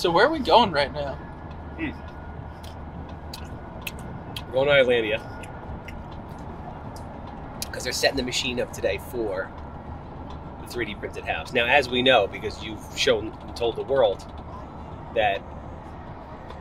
So where are we going right now? We're going to Islandia because they're setting the machine up today for the 3D printed house. Now, as we know, because you've shown and told the world that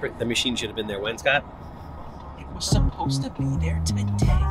the the machine should have been there when, Scott? It was supposed to be there today.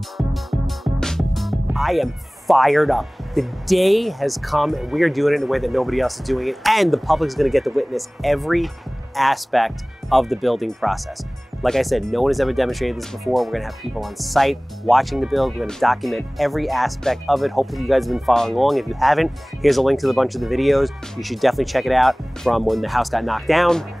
I am fired up. The day has come and we are doing it in a way that nobody else is doing it. And the public is going to get to witness every aspect of the building process. Like I said, no one has ever demonstrated this before. We're going to have people on site watching the build. We're going to document every aspect of it. Hopefully you guys have been following along. If you haven't, here's a link to a bunch of the videos. You should definitely check it out from when the house got knocked down.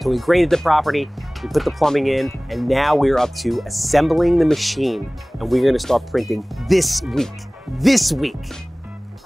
So we graded the property, we put the plumbing in, and now we're up to assembling the machine. And we're gonna start printing this week. This week.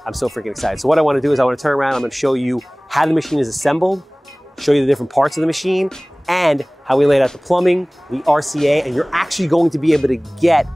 I'm so freaking excited. So what I wanna do is I wanna turn around, I'm gonna show you how the machine is assembled, show you the different parts of the machine, and how we laid out the plumbing, the RCA, and you're actually going to be able to get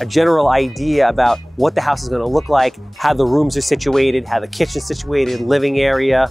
a general idea about what the house is gonna look like, how the rooms are situated, how the kitchen's situated, living area,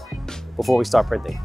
before we start printing.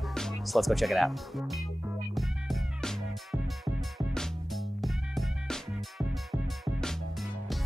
So let's go check it out.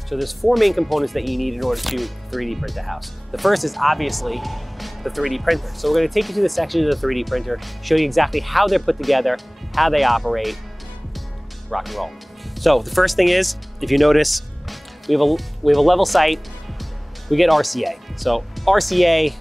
So there's four main components that you need in order to 3D print a house. The first is obviously the 3D printer. So we're gonna take you to the section of the 3D printer, show you exactly how they're put together, how they operate, rock and roll. So the first thing is, if you notice, we have a, we have a level site, we get RCA. So RCA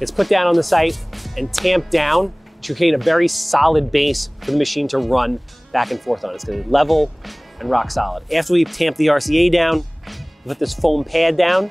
gets put down on the site and tamped down to create a very solid base for the machine to run back and forth on. It's gonna be level and rock solid. After we tamp the RCA down, put this foam pad down,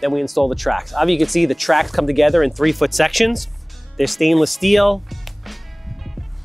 then we install the tracks. Obviously you can see the tracks come together in three foot sections. They're stainless steel,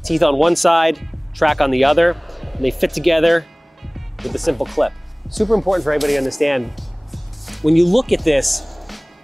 teeth on one side, track on the other, and they fit together with a simple clip. Super important for everybody to understand. When you look at this,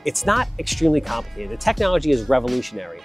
it's not extremely complicated. The technology is revolutionary.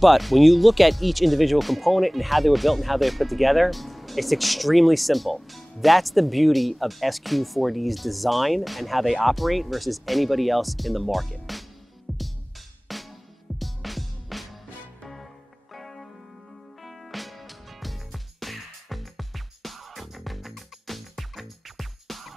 But when you look at each individual component and how they were built and how they were put together, it's extremely simple. That's the beauty of SQ4D's design and how they operate versus anybody else in the market.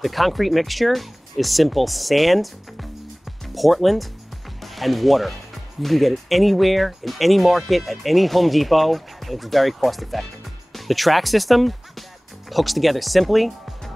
The concrete mixture is simple sand, Portland, and water. You can get it anywhere, in any market, at any Home Depot, and it's very cost effective. The track system hooks together simply.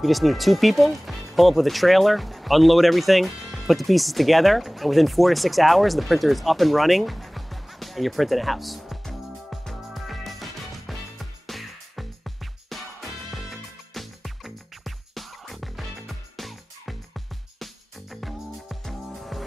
You just need two people, pull up with a trailer, unload everything, put the pieces together, and within four to six hours, the printer is up and running, and you're printing a house.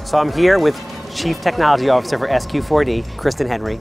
So I'm here with Chief Technology Officer for SQ4D, Kristen Henry,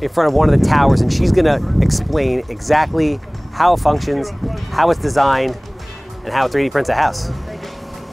in front of one of the towers, and she's gonna explain exactly how it functions, how it's designed, and how it 3D prints a house.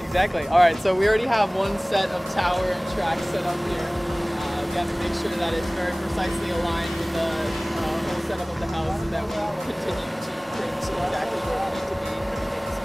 Exactly. All right, so we already have one set of tower and track set up here. Uh, we have to make sure that it's very precisely aligned with the uh, whole setup of the house so that we continue to print exactly where we need to be,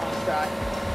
on track.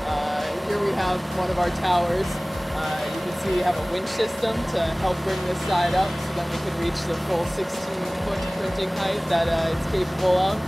Uh, here we have one of our towers. Uh, you can see we have a winch system to help bring this side up so that we can reach the full 16 foot printing height that uh, it's capable of.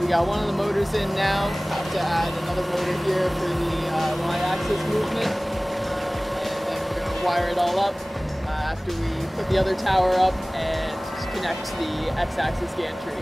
We got one of the motors in now. Have to add another motor here for the uh, y-axis movement. And then we're going to wire it all up uh, after we put the other tower up and connect the x-axis gantry.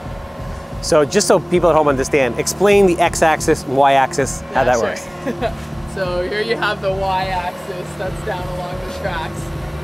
So just so people at home understand, explain the x-axis and y-axis, how that Yeah, works. so here you have the y-axis that's down along the tracks.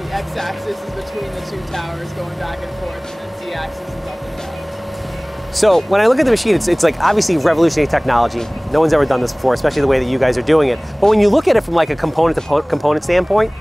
The x-axis is between the two towers going back and forth, and then z-axis is up and down. So when I look at the machine, it's, it's like obviously revolutionary technology. No one's ever done this before, especially the way that you guys are doing it. But when you look at it from like a component to po- component standpoint,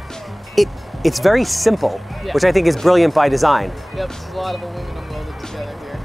it it's very simple, Yeah. which I think is brilliant by design. Yep, there's a lot of aluminum welded together here.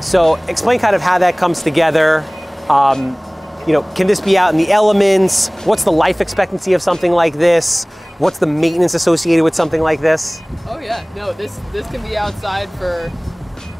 So explain kind of how that comes together. Um, you know, can this be out in the elements? What's the life expectancy of something like this? What's the maintenance associated with something like this? Oh yeah, no, this this can be outside for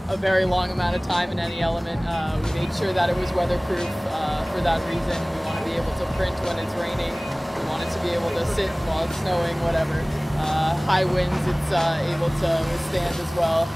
a very long amount of time in any element. Uh, we made sure that it was weatherproof uh, for that reason. We want to be able to print when it's raining. We want it to be able to sit while it's snowing, whatever. Uh, high winds, it's uh, able to withstand as well.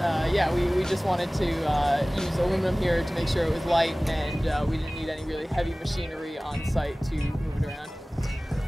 Uh, yeah, we, we just wanted to uh, use aluminum here to make sure it was light and uh, we didn't need any really heavy machinery on site to move it around.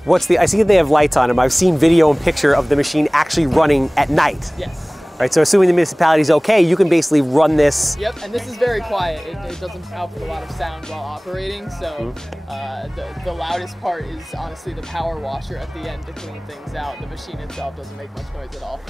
What's the, I see that they have lights on them. I've seen video and picture of the machine actually running at night. Yes. Right, so assuming the municipality is okay, you can basically run this. Yep, and this is very quiet. It, it doesn't output a lot of sound while operating, so uh, the, the loudest part is honestly the power washer at the end to clean things out. The machine itself doesn't make much noise at all.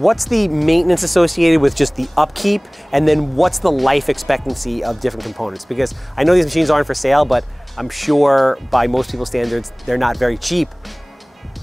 What's the maintenance associated with just the upkeep, and then what's the life expectancy of different components? Because I know these machines aren't for sale, but I'm sure by most people's standards, they're not very cheap.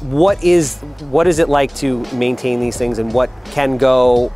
What is what is it like to maintain these things, and what can go?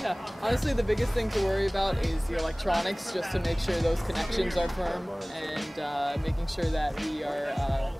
Yeah, honestly, the biggest thing to worry about is the electronics, just to make sure those connections are firm and uh, making sure that we are uh,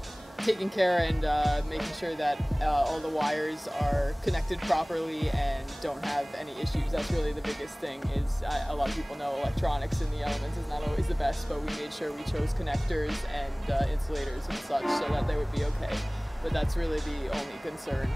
taking care and uh, making sure that uh, all the wires are connected properly and don't have any issues. That's really the biggest thing. Is uh, a lot of people know electronics in the elements is not always the best, but we made sure we chose connectors and uh, insulators and such so that they would be okay. But that's really the only concern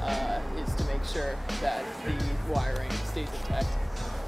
uh, is to make sure that the wiring stays intact.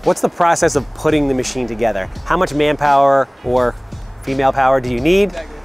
What's the process of putting the machine together? How much manpower or female power do you need? Exactly.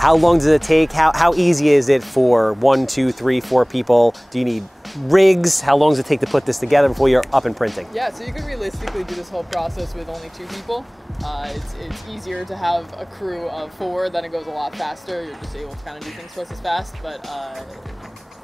How long does it take? How, how easy is it for one, two, three, four people? Do you need rigs? How long does it take to put this together before you're up and printing? Yeah, so you could realistically do this whole process with only two people. Uh, it's, it's easier to have a crew of four, then it goes a lot faster. You're just able to kind of do things twice as fast, but uh,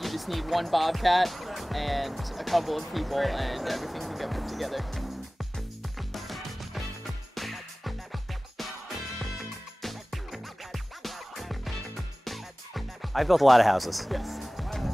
you just need one Bobcat and a couple of people, and everything can get put together. I've built a lot of houses. Yes.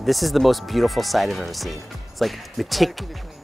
This is the most beautiful site I've ever seen. It's like metic-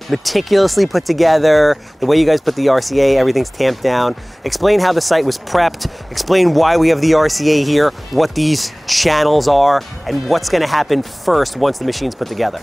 meticulously put together. The way you guys put the RCA, everything's tamped down. Explain how the site was prepped. Explain why we have the RCA here, what these channels are, and what's going to happen first once the machine's put together.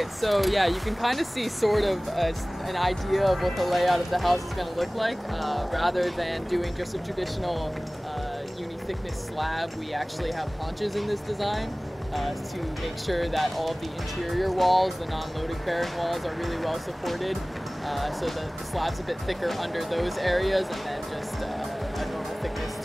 Right, so yeah, you can kind of see sort of uh, an idea of what the layout of the house is going to look like. Uh, rather than doing just a traditional uh, uni-thickness slab, we actually have haunches in this design uh, to make sure that all of the interior walls, the non-loaded bearing walls, are really well supported. Uh, so the, the slab's a bit thicker under those areas and then just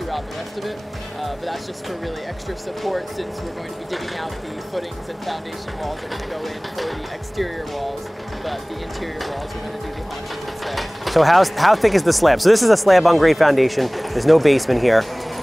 throughout the rest of it. Uh, but that's just for really extra support since we're going to be digging out the footings and foundation walls are going to go in for the exterior walls, but the interior walls we're going to do the haunches instead. So how, how thick is the slab? So this is a slab on grade foundation. There's no basement here.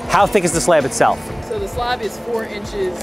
How thick is the slab itself? So the slab is four inches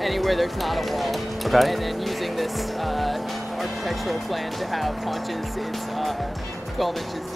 anywhere there's not a wall. Okay. And then using this uh, architectural plan to have haunches is uh, 12 inches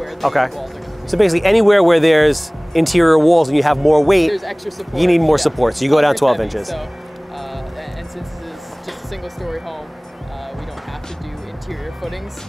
where the Okay. walls are going to be. So basically anywhere where there's interior walls and you have more weight, There's extra support. you need more yeah. support. So you go down 12 heavy, inches. So, uh, and, since this is just a single story home, uh, we don't have to do interior footings, uh,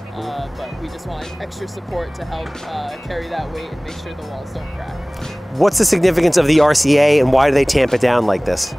Mm-hmm. but we just want extra support to help uh, carry that weight and make sure the walls don't crack. What's the significance of the RCA and why do they tamp it down like this?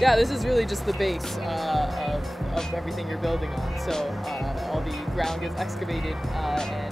Yeah, this is really just the base uh, of, of everything you're building on. So uh, all the ground gets excavated, uh, and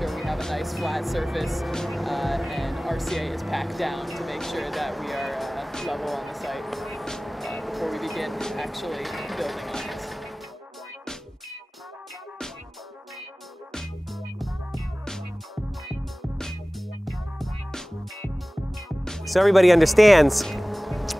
sure we have a nice flat surface, uh, and RCA is packed down to make sure that we are uh, level on the site uh, before we begin actually building on it. So everybody understands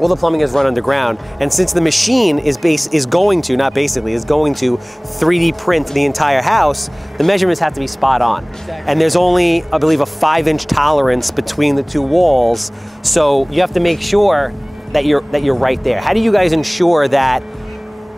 all the plumbing is run underground. And since the machine is base is going to not basically is going to 3D print the entire house the measurements have to be spot on. Exactly. and there's only I believe a 5 inch tolerance between the two walls. So you have to make sure that you're that you're right there. How do you guys ensure that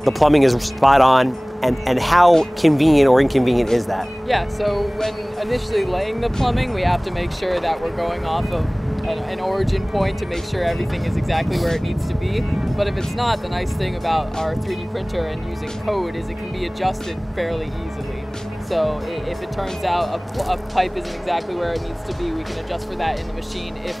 the plumbing is spot on? And and how convenient or inconvenient is that? Yeah, so when initially laying the plumbing, we have to make sure that we're going off of an, an origin point to make sure everything is exactly where it needs to be. But if it's not, the nice thing about our 3D printer and using code is it can be adjusted fairly easily. So if it turns out a, a pipe isn't exactly where it needs to be, we can adjust for that in the machine if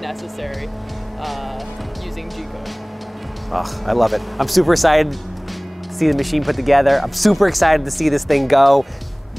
necessary uh, using G-code. Oh, I love it. I'm super excited to see the machine put together. I'm super excited to see this thing go,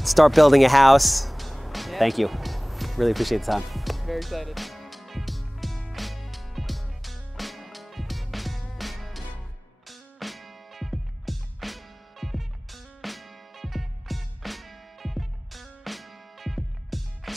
start building a house. Yeah, Thank you. Really appreciate the time. Very excited.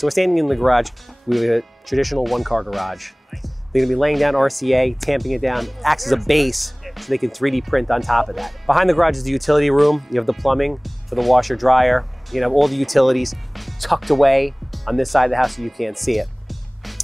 So we're standing in the garage. We have a traditional one-car garage. They're gonna be laying down RCA, tamping it down, acts as a base so they can 3D print on top of that. Behind the garage is the utility room. You have the plumbing for the washer dryer. You have all the utilities tucked away on this side of the house so you can't see it.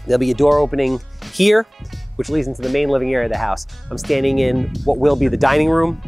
There'll be a door opening here, which leads into the main living area of the house. I'm standing in what will be the dining room.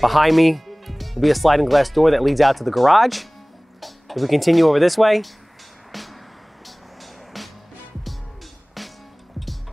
Behind me will be a sliding glass door that leads out to the garage. If we continue over this way,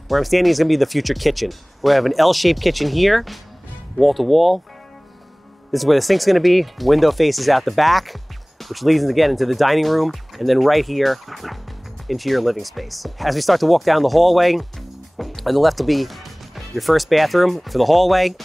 where I'm standing is gonna be the future kitchen. We have an L-shaped kitchen here, wall to wall. This is where the sink's gonna be. Window faces out the back, which leads again into the dining room, and then right here into your living space. As we start to walk down the hallway, on the left will be your first bathroom for the hallway.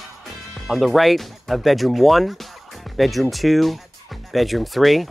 On the right, I have bedroom one, bedroom two, bedroom three.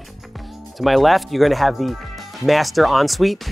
To my left, you're gonna have the master ensuite,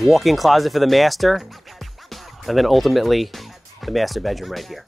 walk-in closet for the master, and then ultimately the master bedroom right here.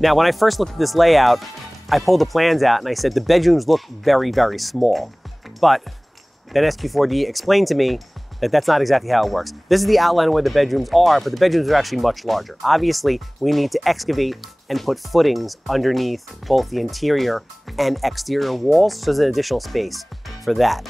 Now, when I first looked at this layout, I pulled the plans out and I said the bedrooms look very, very small. But then SQ4D explained to me that that's not exactly how it works. This is the outline of where the bedrooms are, but the bedrooms are actually much larger. Obviously, we need to excavate and put footings underneath both the interior and exterior walls, so there's an additional space for that.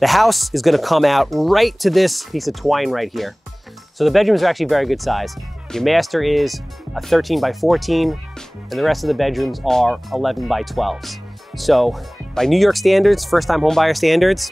The house is gonna come out right to this piece of twine right here. So the bedrooms are actually very good size. Your master is a 13 by 14, and the rest of the bedrooms are 11 by 12s. So by New York standards, first time homebuyer standards,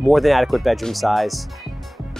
more than adequate bedroom size,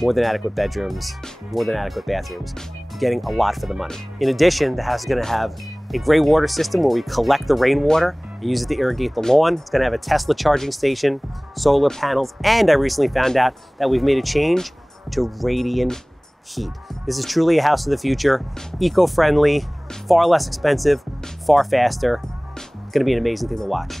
more than adequate bedrooms, more than adequate bathrooms, getting a lot for the money. In addition, the house is gonna have a gray water system where we collect the rainwater and use it to irrigate the lawn. It's gonna have a Tesla charging station, solar panels, and I recently found out that we've made a change to radiant heat. This is truly a house of the future, eco-friendly, far less expensive, far faster. It's gonna be an amazing thing to watch.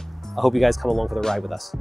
I hope you guys come along for the ride with us.